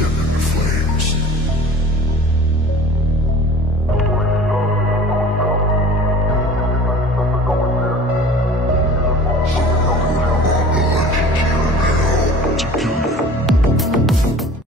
Let's